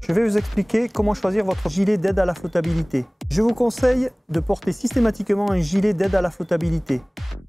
Je vais vous expliquer comment choisir votre gilet d'aide à la flottabilité. Je vous conseille de porter systématiquement un gilet d'aide à la flottabilité.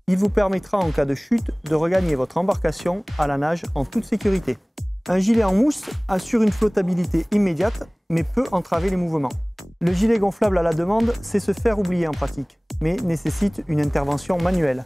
Il vous permettra en cas de chute de regagner votre embarcation à la nage en toute sécurité. Un gilet en mousse assure une flottabilité immédiate mais peut entraver les mouvements. Le gilet gonflable à la demande sait se faire oublier en pratique, mais nécessite une intervention manuelle.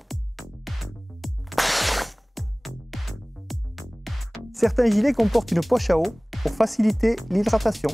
Certains gilets comportent une poche à eau pour faciliter l'hydratation.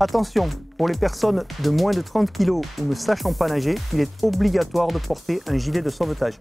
Attention, pour les personnes de moins de 30 kg ou ne sachant pas nager, il est obligatoire de porter un gilet de sauvetage.